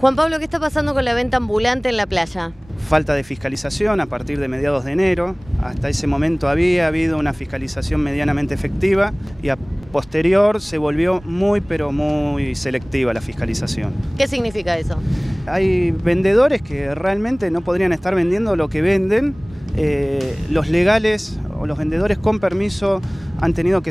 Juan Pablo, ¿qué está pasando con la venta ambulante en la playa? Falta de fiscalización a partir de mediados de enero. Hasta ese momento había habido una fiscalización medianamente efectiva y a posterior se volvió muy pero muy selectiva la fiscalización. ¿Qué significa eso? Hay vendedores que realmente no podrían estar vendiendo lo que venden. Eh, los legales o los vendedores con permiso han tenido que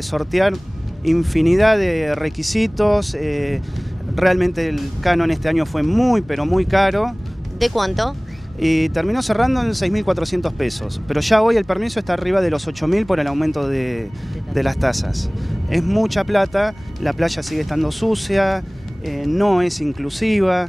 sortear infinidad de requisitos. Eh, Realmente el canon este año fue muy, pero muy caro. ¿De cuánto? Y terminó cerrando en 6.400 pesos. Pero ya hoy el permiso está arriba de los 8.000 por el aumento de, las tasas. Es mucha plata, la playa sigue estando sucia, eh, no es inclusiva.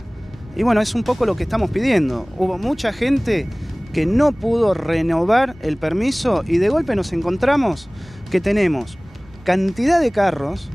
Y bueno, es un poco lo que estamos pidiendo. Hubo mucha gente que no pudo renovar el permiso y de golpe nos encontramos que tenemos cantidad de carros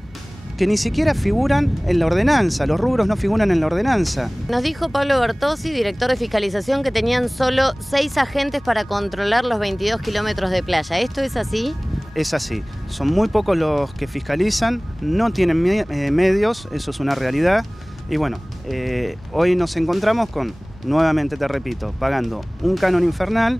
que ni siquiera figuran en la ordenanza, los rubros no figuran en la ordenanza. Nos dijo Pablo Bertossi, director de fiscalización, que tenían solo seis agentes para controlar los 22 kilómetros de playa. ¿Esto es así? Es así, son muy pocos los que fiscalizan, no tienen eh, medios, eso es una realidad. Y bueno, eh, hoy nos encontramos con, nuevamente te repito, pagando un canon infernal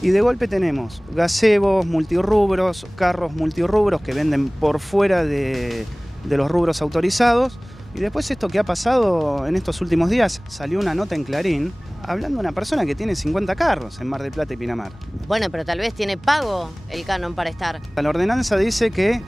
y de golpe tenemos gazebos, multirrubros, carros multirrubros que venden por fuera de, de los rubros autorizados. Y después esto que ha pasado en estos últimos días, salió una nota en Clarín hablando de una persona que tiene 50 carros en Mar del Plata y Pinamar. Bueno, pero tal vez tiene pago el canon para estar. La ordenanza dice que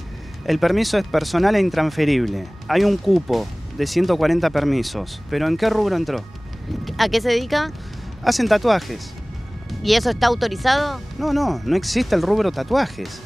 el permiso es personal e intransferible. Hay un cupo de 140 permisos, pero ¿en qué rubro entró? ¿A qué se dedica? Hacen tatuajes. ¿Y eso está autorizado? No, no, no existe el rubro tatuajes.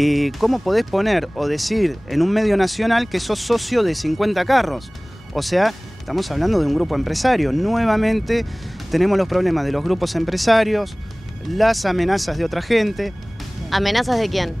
¿Y cómo podés poner o decir en un medio nacional que sos socio de 50 carros? O sea, estamos hablando de un grupo empresario. Nuevamente tenemos los problemas de los grupos empresarios, las amenazas de otra gente. ¿Amenazas de quién?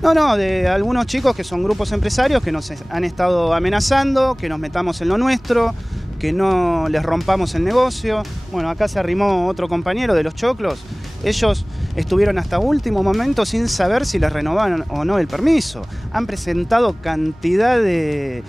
No, no, de algunos chicos que son grupos empresarios que nos han estado amenazando, que nos metamos en lo nuestro, que no les rompamos el negocio. Bueno, acá se arrimó otro compañero de los choclos. Ellos estuvieron hasta último momento sin saber si les renovaban o no el permiso. Han presentado cantidad de,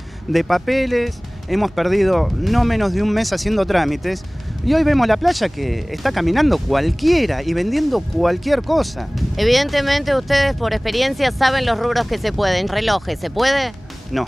papeles, hemos perdido no menos de un mes haciendo trámites. Y hoy vemos la playa que está caminando cualquiera y vendiendo cualquier cosa. Evidentemente ustedes por experiencia saben los rubros que se pueden. ¿Relojes se puede? No.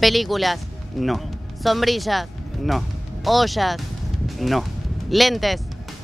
¿Películas? No. ¿Sombrillas? No. ¿Ollas? No. ¿Lentes?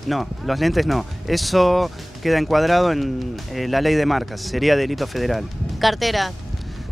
No, los lentes no. Eso queda encuadrado en eh, la ley de marcas, sería delito federal. ¿Cartera?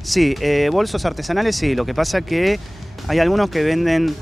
Sí, eh, bolsos artesanales sí, lo que pasa que hay algunos que venden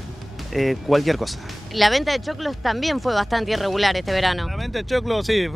eh, cualquier cosa. La venta de choclos también fue bastante irregular este verano. La venta de choclos, sí,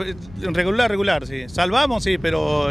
regular, regular, sí. Salvamos, sí, pero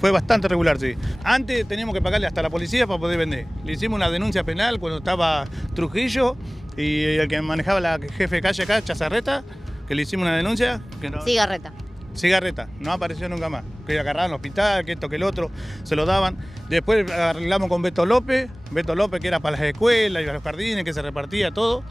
fue bastante regular, sí. Antes teníamos que pagarle hasta la policía para poder vender. Le hicimos una denuncia penal cuando estaba Trujillo y el que manejaba la jefe de calle acá, Chazarreta, que le hicimos una denuncia. Que Cigarreta cigarreta, no apareció nunca más. Que agarraban al hospital, que esto, que el otro, se lo daban. Después arreglamos con Beto López, Beto López que era para las escuelas y para los jardines, que se repartía todo.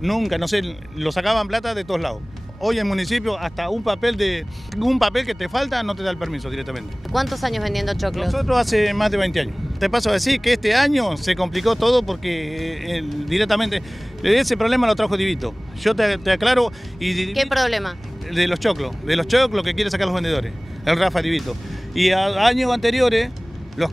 Nunca, no sé, lo sacaban plata de todos lados. Hoy en el municipio hasta un papel de un papel que te falta no te da el permiso directamente. ¿Cuántos años vendiendo choclos? Nosotros hace más de 20 años. Te paso a decir que este año se complicó todo porque eh, directamente ese problema lo trajo Divito. Yo te, te aclaro y ¿Qué problema? de los choclos, de los choclos que quiere sacar los vendedores, el Rafa Divito. Y a años anteriores, los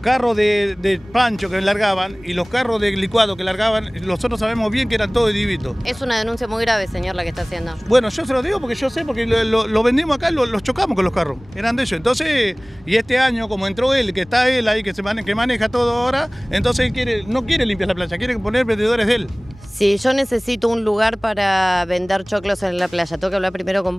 carros de, Pancho que largaban y los carros de licuado que largaban, nosotros sabemos bien que eran todos de Divito. Es una denuncia muy grave, señor, la que está haciendo. Bueno, yo se lo digo porque yo sé, porque lo, vendimos acá, los chocamos con los carros, eran de ellos. Entonces, y este año, como entró él, que está él ahí, que, se maneja, que maneja todo ahora, entonces él quiere, no quiere limpiar la playa, quiere poner vendedores de él. Si yo necesito un lugar para vender choclos en la playa, ¿tengo que hablar primero con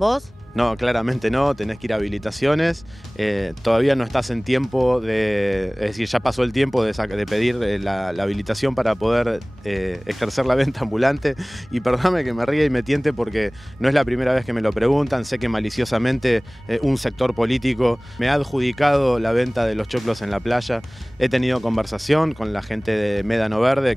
vos? No, claramente no, tenés que ir a habilitaciones. Eh, todavía no estás en tiempo de. Es decir, ya pasó el tiempo de, pedir eh, la, habilitación para poder eh, ejercer la venta ambulante. Y perdóname que me ríe y me tiente porque no es la primera vez que me lo preguntan. Sé que maliciosamente un sector político me ha adjudicado la venta de los choclos en la playa. He tenido conversación con la gente de Médano Verde,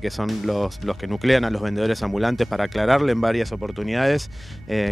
que son los, que nuclean a los vendedores ambulantes, para aclararle en varias oportunidades.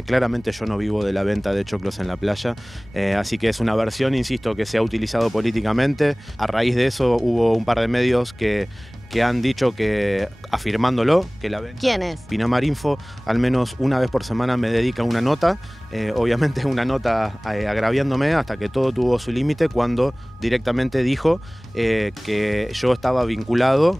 claramente yo no vivo de la venta de choclos en la playa. Eh, así que es una versión, insisto, que se ha utilizado políticamente. A raíz de eso hubo un par de medios que que han dicho que, afirmándolo, que la venta ¿Quién es? Pinamar Info al menos una vez por semana me dedica una nota, eh, obviamente una nota eh, agraviándome hasta que todo tuvo su límite cuando directamente dijo eh, que yo estaba vinculado,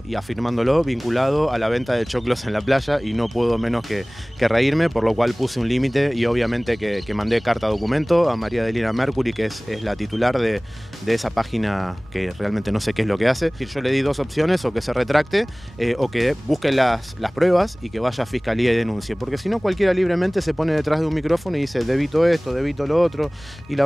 y afirmándolo, vinculado a la venta de choclos en la playa y no puedo menos que, que reírme, por lo cual puse un límite y obviamente que, que mandé carta documento a María Delina Mercury, que es, es la titular de, de esa página que realmente no sé qué es lo que hace. Yo le di dos opciones, o que se retracte eh, o que busque las, las pruebas y que vaya a fiscalía y denuncie, porque si no cualquiera libremente se pone detrás de un micrófono y dice debito esto, debito lo otro, y la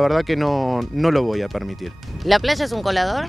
verdad que no, no lo voy a permitir. ¿La playa es un colador?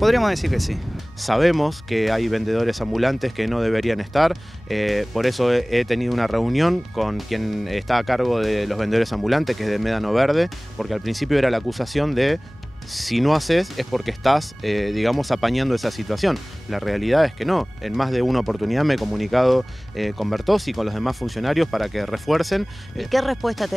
Podríamos decir que sí. Sabemos que hay vendedores ambulantes que no deberían estar, eh, por eso he, he tenido una reunión con quien está a cargo de los vendedores ambulantes, que es de Médano Verde, porque al principio era la acusación de si no haces es porque estás, eh, digamos, apañando esa situación. La realidad es que no. En más de una oportunidad me he comunicado eh, con Bertossi y con los demás funcionarios para que refuercen. ¿Y Eh, qué respuesta te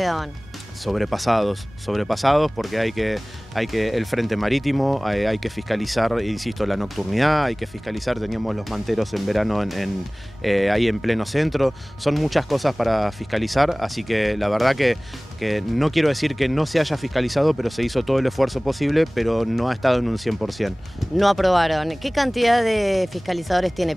daban? sobrepasados, sobrepasados porque hay que, hay que el frente marítimo, hay, hay que fiscalizar, insisto, la nocturnidad, hay que fiscalizar, teníamos los manteros en verano en, en, eh, ahí en pleno centro, son muchas cosas para fiscalizar, así que la verdad que, que no quiero decir que no se haya fiscalizado, pero se hizo todo el esfuerzo posible, pero no ha estado en un 100%. No aprobaron. ¿Qué cantidad de fiscalizadores tiene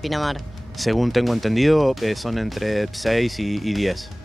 Pinamar? Según tengo entendido, eh, son entre 6 y, y 10.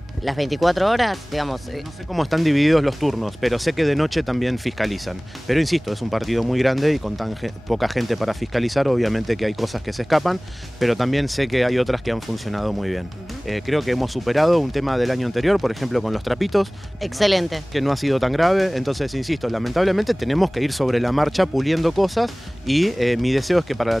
¿Las 24 horas? Digamos, eh, No sé cómo están divididos los turnos, pero sé que de noche también fiscalizan. Pero insisto, es un partido muy grande y con tan ge- poca gente para fiscalizar, obviamente que hay cosas que se escapan, pero también sé que hay otras que han funcionado muy bien. Eh, creo que hemos superado un tema del año anterior, por ejemplo con los trapitos, excelente. que no ha sido tan grave. Entonces, insisto, lamentablemente tenemos que ir sobre la marcha puliendo cosas y eh, mi deseo es que para la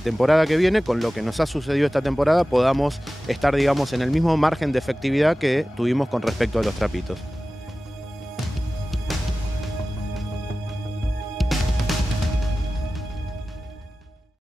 temporada que viene, con lo que nos ha sucedido esta temporada, podamos estar, digamos, en el mismo margen de efectividad que tuvimos con respecto a los trapitos.